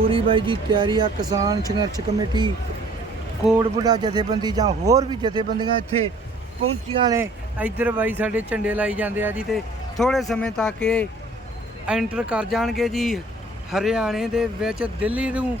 ਪੂਰੀ ਬਾਈ ਜੀ, ਤਿਆਰੀ ਆ ਕਿਸਾਨ ਸੰਘਰਸ਼ ਕਮੇਟੀ ਕੋਟਬੁੱਢਾ ਜਥੇਬੰਦੀ ਜਾਂ ਹੋਰ ਵੀ ਜਥੇਬੰਦੀਆਂ ਇੱਥੇ ਪਹੁੰਚੀਆਂ ਨੇ। ਇੱਧਰ ਬਾਈ ਸਾਡੇ ਝੰਡੇ ਲਾਈ ਜਾਂਦੇ ਆ ਜੀ ਤੇ ਥੋੜੇ ਸਮੇਂ ਤੱਕ ਇਹ ਐਂਟਰ ਕਰ ਜਾਣਗੇ ਜੀ। ਹਰਿਆਣੇ ਦੇ ਵਿੱਚ ਦਿੱਲੀ ਨੂੰ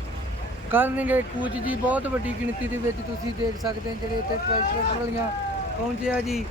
ਕਰਨਗੇ ਕੂਚ ਜੀ, ਬਹੁਤ ਵੱਡੀ ਗਿਣਤੀ ਦੇ ਵਿੱਚ ਤੁਸੀਂ ਦੇਖ ਸਕਦੇ ਜਿਹੜੇ ਇੱਥੇ ਟਰੈਕਟਰ ਟਰਾਲੀਆਂ ਪਹੁੰਚੇ ਆ ਜੀ।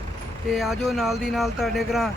ਤੇ ਆਜੋ ਨਾਲ ਦੀ ਨਾਲ ਤੁਹਾਡੇ ਘਰਾਂ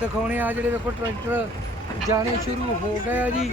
ਦਿਖਾਉਣੇ ਆ ਜਿਹੜੇ ਵੇਖੋ ਟਰੈਕਟਰ ਜਾਣੇ ਸ਼ੁਰੂ ਹੋ ਗਏ ਆ ਜੀ।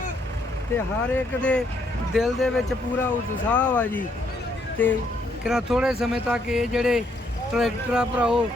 ਤੇ ਹਰ ਇੱਕ ਦੇ ਦਿਲ ਦੇ ਵਿੱਚ ਪੂਰਾ ਉਤਸ਼ਾਹ ਆ ਜੀ। ਤੇ ਕਿਰਾ ਥੋੜੇ ਸਮੇਂ ਤੱਕ ਇਹ ਜਿਹੜੇ ਟਰੈਕਟਰਾਂ ਭਰਾਓ,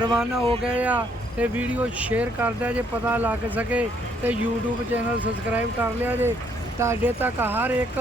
ਰਵਾਨਾ ਹੋ ਗਏ ਆ ਤੇ ਵੀਡੀਓ ਸ਼ੇਅਰ ਕਰ ਦਿਆ ਜੇ ਪਤਾ ਲੱਗ ਸਕੇ ਤੇ YouTube ਚੈਨਲ ਸਬਸਕ੍ਰਾਈਬ ਕਰ ਲਿਆ ਜੇ। ਤੁਹਾਡੇ ਤੱਕ ਹਰ ਇੱਕ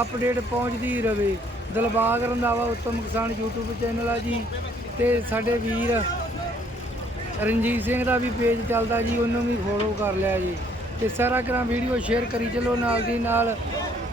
ਅਪਡੇਟ ਪਹੁੰਚਦੀ ਰਵੇ। ਦਿਲਬਾਗ ਰੰਧਾਵਾ ਉੱਤਮ ਕਿਸਾਨ YouTube ਚੈਨਲ ਆ ਜੀ। ਤੇ ਸਾਡੇ ਵੀਰ ਰਣਜੀਤ ਸਿੰਘ ਦਾ ਵੀ ਪੇਜ ਚੱਲਦਾ ਜੀ, ਉਹਨੂੰ ਵੀ ਫੋਲੋ ਕਰ ਲਿਆ ਜੀ। ਤੇ ਸਾਰਾ ਕਰਾਂ ਵੀਡੀਓ ਸ਼ੇਅਰ ਕਰੀ ਚਲੋ ਨਾਲ ਦੀ ਨਾਲ।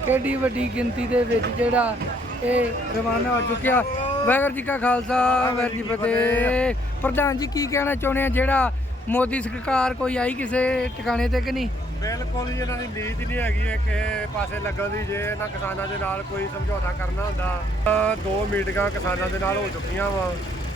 ਕਿੱਡੀ ਵੱਡੀ ਗਿਣਤੀ ਦੇ ਵਿੱਚ ਜਿਹੜਾ ਇਹ ਰਵਾਨਾ ਹੋ ਚੁੱਕਿਆ? ਵਾਹਿਗੁਰੂ ਜੀ ਕਾ ਖਾਲਸਾ, ਵਾਹਿਗੁਰੂ ਜੀ ਫਤਿਹ। ਪ੍ਰਧਾਨ ਜੀ, ਕੀ ਕਹਿਣਾ ਚਾਹੁੰਦੇ ਆ? ਜਿਹੜਾ ਮੋਦੀ ਸਰਕਾਰ ਕੋਈ ਆਈ ਕਿਸੇ ਟਿਕਾਣੇ ਤੇ ਕਿ ਨਹੀਂ? ਬਿਲਕੁਲ ਜੀ, ਇਹਨਾਂ ਦੀ ਨੀਤ ਨਹੀਂ ਹੈਗੀ ਹੈ ਕਿ ਪਾਸੇ ਲੱਗਣ ਦੀ। ਜੇ ਇਹਨਾਂ ਕਿਸਾਨਾਂ ਦੇ ਨਾਲ ਕੋਈ ਸਮਝੌਤਾ ਕਰਨਾ ਹੁੰਦਾ ਦੋ ਮੀਟਿੰਗਾਂ ਕਿਸਾਨਾਂ ਦੇ ਨਾਲ ਹੋ ਚੁੱਕੀਆਂ ਵਾ,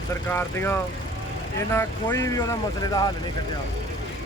ਸਰਕਾਰ ਦੀਆਂ। ਇਹਨਾਂ ਕੋਈ ਵੀ ਉਹਨਾਂ ਮਸਲੇ ਦਾ ਹੱਲ ਨਹੀਂ ਕੱਢਿਆ।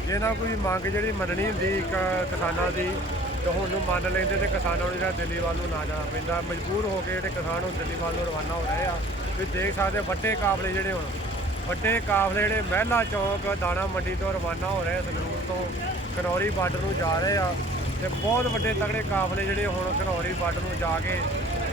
ਜੇ ਇਹਨਾਂ ਕੋਈ ਮੰਗ ਜਿਹੜੀ ਮੰਨਣੀ ਹੁੰਦੀ ਕ- ਕਿਸਾਨਾਂ ਦੀ, ਤਾਂ ਹੁਣ ਨੂੰ ਮੰਨ ਲੈਂਦੇ ਤੇ ਕਿਸਾਨਾਂ ਨੂੰ ਜਿਹੜਾ ਦਿੱਲੀ ਵੱਲ ਨੂੰ ਨਾ ਜਾਣਾ ਪੈਂਦਾ। ਮਜਬੂਰ ਹੋ ਕੇ ਜਿਹੜੇ ਕਿਸਾਨ ਹੁਣ ਦਿੱਲੀ ਵੱਲ ਨੂੰ ਰਵਾਨਾ ਹੋ ਰਹੇ ਆ ਤੁਸੀਂ ਦੇਖ ਸਕਦੇ ਵੱਡੇ ਕਾਫਲੇ ਜਿਹੜੇ ਹੁਣ, ਵੱਡੇ ਕਾਫਲੇ ਜਿਹੜੇ ਮਹਿਲਾ ਚੌਕ, ਦਾਣਾ ਮੰਡੀ ਤੋਂ ਰਵਾਨਾ ਹੋ ਰਹੇ ਸੰਗਰੂਰ ਤੋਂ ਖਨੌਰੀ ਬਾਰਡਰ ਨੂੰ ਜਾ ਰਹੇ ਆ, ਤੇ ਬਹੁਤ ਵੱਡੇ ਤਗੜੇ ਕਾਫਲੇ ਜਿਹੜੇ ਹੁਣ ਖਨੌਰੀ ਬਾਰਡਰ ਨੂੰ ਜਾ ਕੇ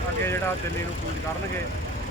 ਅੱਗੇ ਜਿਹੜਾ ਦਿੱਲੀ ਨੂੰ ਕੂਚ ਕਰਨਗੇ।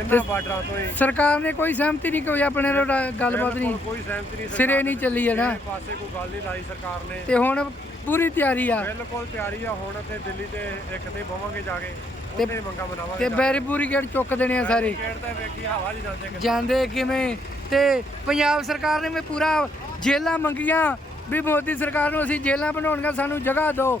ਤਿੰਨਾਂ ਬਾਰਡਰਾਂ ਤੋਂ ਹੀ। ਸਰਕਾਰ ਨੇ ਕੋਈ ਸਹਿਮਤੀ ਨਹੀਂ ਕੋਈ ਆਪਣੇ ਨਾਲ ਗੱਲਬਾਤ ਨਹੀਂ। ਕੋਈ ਸਹਿਮਤੀ ਨਹੀਂ ਸਿਰੇ ਨਹੀਂ ਚੱਲੀ ਹੈ ਨਾ। ਪਾਸੇ ਕੋਈ ਗੱਲ ਨਹੀਂ ਲਾਈ ਸਰਕਾਰ ਨੇ। ਤੇ ਹੁਣ ਪੂਰੀ ਤਿਆਰੀ ਆ। ਬਿਲਕੁਲ ਤਿਆਰੀ ਆ ਹੁਣ ਤੇ ਦਿੱਲੀ ਤੇ ਇੱਕ ਤੇ ਬਵਾਂਗੇ ਜਾ ਕੇ ਉੱਥੇ ਮੰਗਾ ਤੇ ਮਨਾਵਾਂਗੇ ਬੈਰੀ ਪੂਰੀ ਗੇਟ ਚੁੱਕ ਦੇਣੇ ਆ ਸਾਰੇ। ਗੇਟ ਤੇ ਵੇਖੀ ਹਵਾ ਨਹੀਂ ਜਾਂਦੇ। ਜਾਂਦੇ ਕਿਵੇਂ? ਤੇ ਪੰਜਾਬ ਸਰਕਾਰ ਨੇ ਵੀ ਪੂਰਾ ਜੇਲਾਂ ਮੰਗੀਆਂ ਵੀ ਮੋਦੀ ਸਰਕਾਰ ਨੂੰ ਅਸੀਂ ਜੇਲਾਂ ਬਣਾਉਣੀਆਂ ਸਾਨੂੰ ਜਗ੍ਹਾ ਦਿਓ।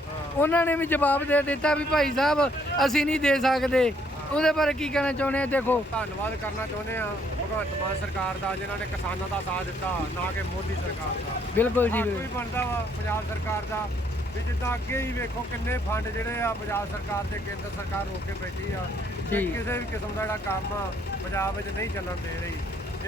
ਉਹਨਾਂ ਨੇ ਵੀ ਜਵਾਬ ਦੇ ਦਿੱਤਾ ਵੀ ਭਾਈ ਸਾਹਿਬ ਅਸੀਂ ਨਹੀਂ ਦੇ ਸਕਦੇ। ਉਹਦੇ ਬਾਰੇ ਕੀ ਕਹਿਣਾ ਚਾਹੁੰਦੇ ਆ? ਦੇਖੋ। ਧੰਨਵਾਦ ਕਰਨਾ ਚਾਹੁੰਦੇ ਆ ਭਗਵੰਤ ਮਾਨ ਸਰਕਾਰ ਦਾ ਜਿਨ੍ਹਾਂ ਨੇ ਕਿਸਾਨਾਂ ਦਾ ਸਾਥ ਦਿੱਤਾ ਨਾ ਕਿ ਮੋਦੀ ਸਰਕਾਰ ਦਾ। ਬਿਲਕੁਲ ਜੀ ਕੋਈ ਬਣਦਾ ਵਾ ਪੰਜਾਬ ਸਰਕਾਰ ਦਾ। ਵੀ ਜਿੱਦਾਂ ਅੱਗੇ ਹੀ ਵੇਖੋ ਕਿੰਨੇ ਫੰਡ ਜਿਹੜੇ ਆ ਪੰਜਾਬ ਸਰਕਾਰ ਦੇ ਕੇਂਦਰ ਸਰਕਾਰ ਰੋਕ ਕੇ ਬੈਠੀ ਆ। ਤੇ ਜੀ। ਕਿਸੇ ਵੀ ਕਿਸਮ ਦਾ ਜਿਹੜਾ ਕੰਮ ਆ ਪੰਜਾਬ ਵਿੱਚ ਨਹੀਂ ਚੱਲਣ ਦੇ ਰਹੀ।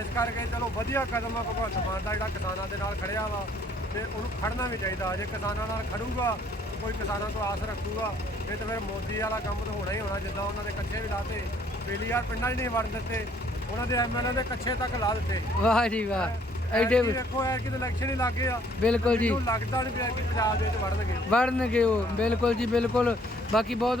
ਇਸ ਕਰਕੇ ਚਲੋ ਵਧੀਆ ਕਦਮ ਆ ਭਗਵੰਤ ਮਾਨ ਦਾ ਜਿਹੜਾ ਕਿਸਾਨਾਂ ਦੇ ਨਾਲ ਖੜਿਆ ਵਾ। ਤੇ ਉਹਨੂੰ ਖੜਨਾ ਵੀ ਚਾਹੀਦਾ। ਜੇ ਕਿਸਾਨਾਂ ਨਾਲ ਖੜੂਗਾ ਕੋਈ ਕਿਸਾਨਾਂ ਤੋਂ ਆਸ ਰੱਖੂਗਾ। ਇਹ ਤਾਂ ਫਿਰ ਮੋਦੀ ਵਾਲਾ ਕੰਮ ਤਾਂ ਹੋਣਾ ਹੀ ਹੋਣਾ ਜਿੱਦਾਂ ਉਹਨਾਂ ਦੇ ਕੱਚੇ ਵੀ ਲਾਤੇ ਬੇਲੀ ਯਾਰ ਪਿੰਡਾਂ 'ਚ ਨਹੀਂ ਵੜਨ ਦਿੱਤੇ। ਉਹਨਾਂ ਦੇ ਐਮਐਲਏ ਦੇ ਕੱਚੇ ਤੱਕ ਲਾ ਦਿੱਤੇ। ਵਾਹ ਜੀ ਵਾਹ। ਐਡੇ ਵੇਖੋ ਯਾਰ ਕਿਤੇ ਇਲੈਕਸ਼ਨ ਹੀ ਲੱਗੇ ਆ। ਬਿਲਕੁਲ ਜੀ। ਲੱਗਦਾ ਨਹੀਂ ਪਿਆ ਕਿ ਪੰਜਾਬ ਦੇ ਵਿੱਚ ਵੜਨਗੇ। ਵੜਨਗੇ ਉਹ। ਬਿਲਕੁਲ ਜੀ ਬਿਲਕੁਲ। ਬਾਕੀ ਬਹੁਤ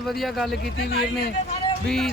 ਵਧੀਆ ਗੱਲ ਕੀਤੀ ਵੀਰ ਨੇ ਵੀ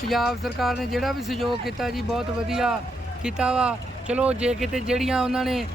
ਪੰਜਾਬ ਸਰਕਾਰ ਨੇ ਜਿਹੜਾ ਵੀ ਸਹਿਯੋਗ ਕੀਤਾ ਜੀ ਬਹੁਤ ਵਧੀਆ ਕੀਤਾ ਵਾ। ਚਲੋ ਜੇ ਕਿਤੇ ਜਿਹੜੀਆਂ ਉਹਨਾਂ ਨੇ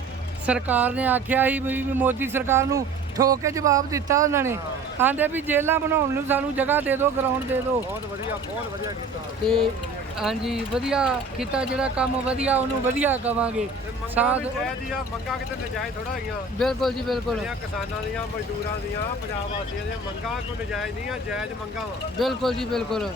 ਸਰਕਾਰ ਨੇ ਆਖਿਆ ਸੀ ਵੀ ਮੋਦੀ ਸਰਕਾਰ ਨੂੰ ਠੋਕ ਕੇ ਜਵਾਬ ਦਿੱਤਾ ਉਹਨਾਂ ਨੇ। ਆਂਦੇ ਵੀ ਜੇਲਾਂ ਬਣਾਉਣ ਨੂੰ ਸਾਨੂੰ ਜਗ੍ਹਾ ਦੇ ਦਿਓ ਗਰਾਊਂਡ ਦੇ ਦਿਓ। ਬਹੁਤ ਵਧੀਆ ਬਹੁਤ ਵਧੀਆ ਕੀਤਾ। ਤੇ ਹਾਂਜੀ ਵਧੀਆ ਕੀਤਾ ਜਿਹੜਾ ਕੰਮ ਵਧੀਆ ਉਹਨੂੰ ਵਧੀਆ ਕਵਾਂਗੇ। ਸਾਥ ਵੀ ਜਾਇਜ਼ ਹੀ ਆ ਮੰਗਾਂ ਕਿਤੇ ਨਜਾਇਜ਼ ਥੋੜਾ ਹੈਗੀਆਂ। ਬਿਲਕੁਲ ਜੀ ਬਿਲਕੁਲ। ਕਿਸਾਨਾਂ ਦੀਆਂ ਮਜ਼ਦੂਰਾਂ ਦੀਆਂ ਪੰਜਾਬ ਵਾਸੀਆਂ ਦੀਆਂ ਮੰਗਾਂ ਕੋਈ ਨਜਾਇਜ਼ ਨਹੀਂ ਆ ਜਾਇਜ਼ ਮੰਗਾਂ ਵਾ। ਬਿਲਕੁਲ ਜੀ ਬਿਲਕੁਲ।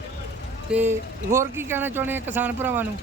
ਤੇ ਹੋਰ ਕੀ ਕਹਿਣਾ ਚਾਹੁੰਦੇ ਆ ਕਿਸਾਨ ਭਰਾਵਾਂ ਨੂੰ?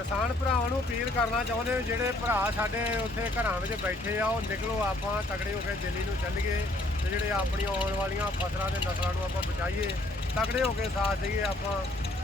ਕਿਸਾਨ ਭਰਾਵਾਂ ਨੂੰ ਅਪੀਲ ਕਰਨਾ ਚਾਹੁੰਦੇ ਵੀ ਜਿਹੜੇ ਭਰਾ ਸਾਡੇ ਉੱਥੇ ਘਰਾਂ ਵਿੱਚ ਬੈਠੇ ਆ ਉਹ ਨਿਕਲੋ ਆਪਾਂ ਤਗੜੇ ਹੋ ਕੇ ਦਿੱਲੀ ਨੂੰ ਚੱਲੀਏ ਤੇ ਜਿਹੜੇ ਆਪਣੀਆਂ ਆਉਣ ਵਾਲੀਆਂ ਫਸਲਾਂ ਤੇ ਨਸਲਾਂ ਨੂੰ ਆਪਾਂ ਬਚਾਈਏ ਤਗੜੇ ਹੋ ਕੇ ਸਾਥ ਦਈਏ ਆਪਾਂ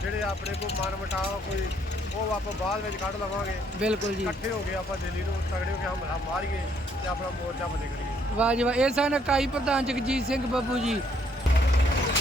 ਜਿਹੜੇ ਆਪਣੇ ਕੋਲ ਮਨ ਮਟਾਵ ਕੋਈ ਉਹ ਆਪਾਂ ਬਾਅਦ ਵਿੱਚ ਕੱਢ ਲਵਾਂਗੇ। ਬਿਲਕੁਲ ਜੀ। ਇਕੱਠੇ ਹੋ ਕੇ ਆਪਾਂ ਦਿੱਲੀ ਨੂੰ ਤਗੜੇ ਹੋ ਕੇ ਹਮਲਾ ਮਾਰੀਏ ਤੇ ਆਪਣਾ ਮੋਰਚਾ ਬੰਦ ਕਰੀਏ। ਵਾਹ ਜੀ ਵਾਹ ਇਹ ਸਨ ਇਕਾਈ ਪ੍ਰਧਾਨ ਜਗਜੀਤ ਸਿੰਘ ਬੱਬੂ ਜੀ।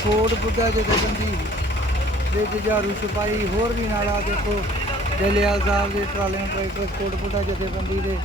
ਕੋਟ ਬੁੱਢਾ ਜਥੇਬੰਦੀ ਦੇ ਜੁਝਾਰੂ ਸਿਪਾਹੀ ਹੋਰ ਵੀ ਨਾਲ ਆ ਦੇਖੋ। ਜਲਿਆਲ ਸਾਹਿਬ ਦੇ ਟਰਾਲਿਆਂ ਟਰੈਕਟਰ ਕੋਟ ਬੁੱਢਾ ਜਥੇਬੰਦੀ ਦੇ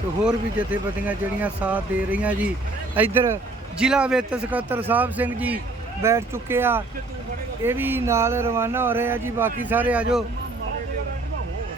ਤੇ ਹੋਰ ਵੀ ਜਥੇਬੰਦੀਆਂ ਜਿਹੜੀਆਂ ਸਾਥ ਦੇ ਰਹੀਆਂ ਜੀ। ਇੱਧਰ ਜ਼ਿਲ੍ਹਾ ਵਿੱਤ ਸਕੱਤਰ ਸਾਹਿਬ ਸਿੰਘ ਜੀ ਬੈਠ ਚੁੱਕੇ ਆ। ਇਹ ਵੀ ਨਾਲ ਰਵਾਨਾ ਹੋ ਰਹੇ ਆ ਜੀ। ਬਾਕੀ ਸਾਰੇ ਆਜੋ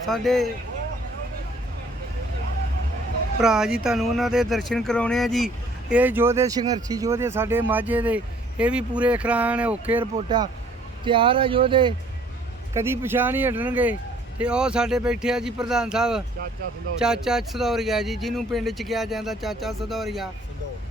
ਸਾਡੇ ਭਰਾ ਜੀ, ਤੁਹਾਨੂੰ ਉਹਨਾਂ ਦੇ ਦਰਸ਼ਨ ਕਰਾਉਣੇ ਆ ਜੀ। ਇਹ ਯੋਧੇ ਸੰਘਰਸ਼ੀ, ਯੋਧੇ ਸਾਡੇ ਮਾਝੇ ਦੇ। ਇਹ ਵੀ ਪੂਰੇ ਖਰਾਨ ਓਕੇ ਰਿਪੋਰਟਾਂ ਤਿਆਰ ਆ ਯੋਧੇ। ਕਦੀ ਪਛਾਣ ਨਹੀਂ ਹਟਣਗੇ ਤੇ ਉਹ ਸਾਡੇ ਬੈਠੇ ਆ ਜੀ ਪ੍ਰਧਾਨ ਸਾਹਿਬ। ਚਾਚਾ ਸਦੌਰੀਆ ਜੀ ਜਿਹਨੂੰ ਪਿੰਡ ਚ ਕਿਹਾ ਜਾਂਦਾ ਚਾਚਾ ਸਦੌਰੀਆ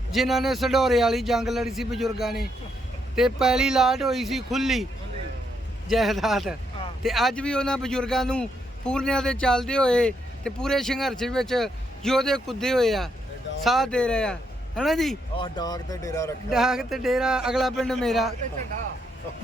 ਜਿਨ੍ਹਾਂ ਨੇ ਸਡੋਰੇ ਵਾਲੀ ਜੰਗ ਲੜੀ ਸੀ ਬਜ਼ੁਰਗਾਂ ਨੇ। ਤੇ ਪਹਿਲੀ ਲਾਟ ਹੋਈ ਸੀ ਖੁੱਲੀ ਜਾਇਦਾਦ ਤੇ ਅੱਜ ਵੀ ਉਹਨਾਂ ਬਜ਼ੁਰਗਾਂ ਨੂੰ ਪੂਰਨਿਆਂ ਦੇ ਚੱਲਦੇ ਹੋਏ ਤੇ ਪੂਰੇ ਸੰਘਰਸ਼ ਵਿੱਚ ਯੋਧੇ ਕੁੱਦੇ ਹੋਏ ਆ ਸਾਥ ਦੇ ਰਹੇ ਆ। ਹਨਾ ਜੀ? ਆਹ ਡਾਕ ਤੇ ਡੇਰਾ ਰੱਖਿਆ। ਡਾਕ ਤੇ ਡੇਰਾ ਅਗਲਾ ਪਿੰਡ ਮੇਰਾ।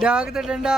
ਡਾਕ ਤੇ ਡੰਡਾ।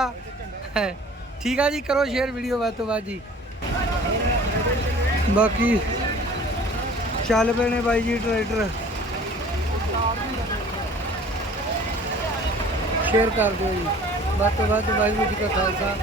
ਹੈ। ਠੀਕ ਆ ਜੀ, ਕਰੋ ਸ਼ੇਅਰ ਵੀਡੀਓ ਵੱਧ ਤੋਂ ਵੱਧ ਜੀ। ਬਾਕੀ ਚੱਲ ਪਏ ਨੇ ਬਾਈ ਜੀ ਟਰੈਕਟਰ। ਸ਼ੇਅਰ ਕਰ ਦਿਓ ਜੀ। ਵੱਧ ਤੋਂ ਵੱਧ ਵਾਹਿਗੁਰੂ ਜੀ ਕਾ ਖਾਲਸਾ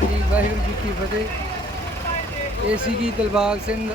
ਜੀ ਵਾਹਿਗੁਰੂ ਜੀ ਕੀ ਫਤਿਹ। ਏਸੀ ਕੀ ਦਿਲਬਾਗ ਸਿੰਘ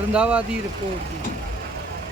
ਰੰਦਾਵਾ ਦੀ ਰਿਪੋਰਟ ਜੀ।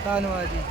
ਧੰਨਵਾਦ ਜੀ।